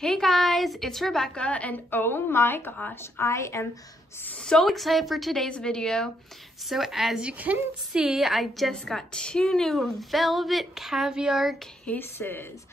Hey guys, it's Rebecca and oh my gosh, I am so excited for today's video. So as you can see, I just got two new Velvet Caviar cases.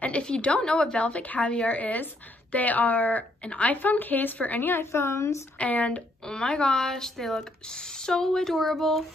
And if you don't know what Velvet Caviar is, they are an iPhone case for any iPhones and oh my gosh, they look so adorable.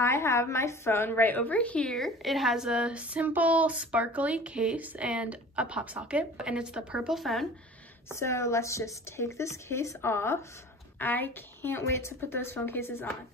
I have my phone right over here. It has a simple sparkly case and a pop socket and it's the purple phone. So let's just take this case off. I can't wait to put those phone cases on.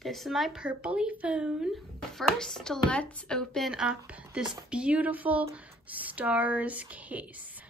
This is my purpley phone. First, let's open up this beautiful stars case.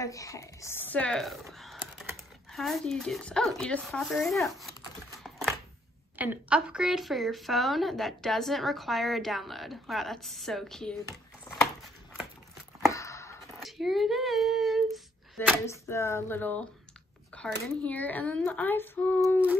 Okay, so how do you do this? Oh, you just pop it right out an upgrade for your phone that doesn't require a download. Wow, that's so cute. Here it is. There's the little card in here and then the iPhone.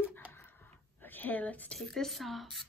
Okay, let's take this off.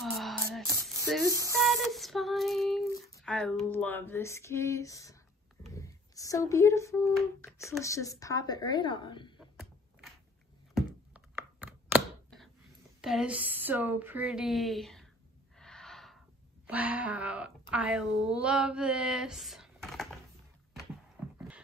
Oh, that's so satisfying. I love this case. so beautiful. So let's just pop it right on. That is so pretty. Wow, I love this.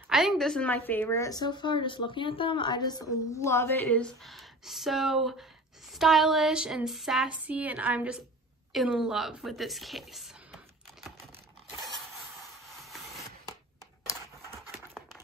I think this is my favorite so far, just looking at them. I just love it. It is so stylish and sassy, and I'm just in love with this case.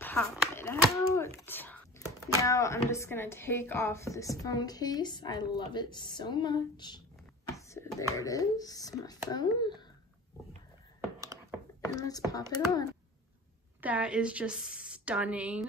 Pop it out. Now I'm just gonna take off this phone case. I love it so much. So there it is, my phone. And let's pop it on. That is just stunning.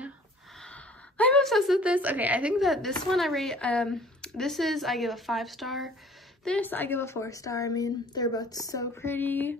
I'm obsessed with this. Okay, I think that this one I rate, um, this is, I give a five star. This, I give a four star. I mean, they're both so pretty.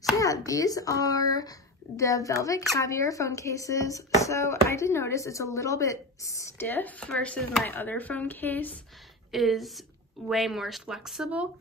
So yeah, these are the Velvet Caviar phone cases. So I did notice it's a little bit stiff versus my other phone case is way more flexible.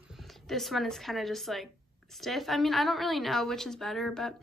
This one is kind of just like stiff. I mean, I don't really know which is better, but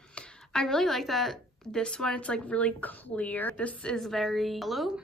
I really like that this one, it's like really clear. This is very yellow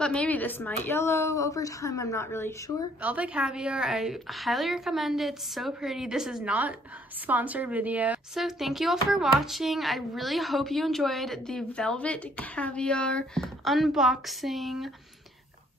but maybe this might yellow over time. I'm not really sure. Velvet Caviar, I highly recommend it. It's so pretty. This is not sponsored video. So thank you all for watching. I really hope you enjoyed the Velvet Caviar unboxing.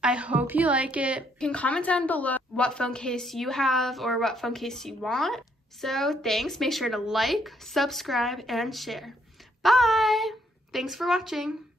I hope you like it. You can comment down below what phone case you have or what phone case you want. So thanks. Make sure to like, subscribe, and share. Bye! Thanks for watching.